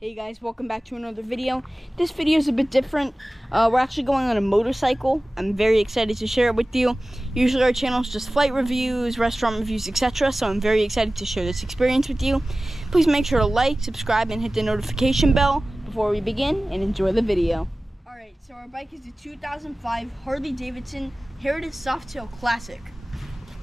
Hey guys, welcome back to another video. This video is a bit different. Uh, we're actually going on a motorcycle. I'm very excited to share it with you. Usually our channel is just flight reviews, restaurant reviews, etc. So I'm very excited to share this experience with you. Please make sure to like, subscribe, and hit the notification bell before we begin and enjoy the video. Alright, so our bike is the 2005 Harley Davidson Heritage Softail Classic.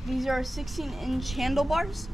These are 16 inch handlebars,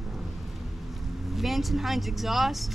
Vance and Hines exhaust,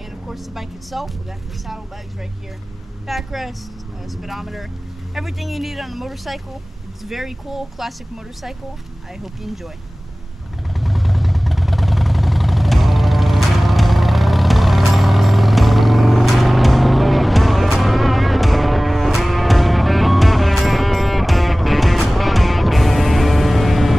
and of course the bike itself. We got the saddlebags right here, backrest, uh, speedometer, everything you need on a motorcycle. It's very cool, classic motorcycle. I hope you enjoy.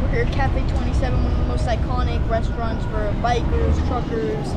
We're here at Cafe 27, one of the most iconic restaurants for bikers, truckers,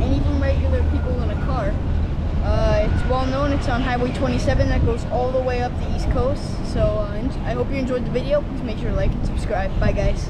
and even regular people in a car. Uh, it's well known. It's on Highway 27 that goes all the way up the East Coast. So uh, I hope you enjoyed the video. Please make sure to like and subscribe. Bye, guys.